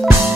Bye.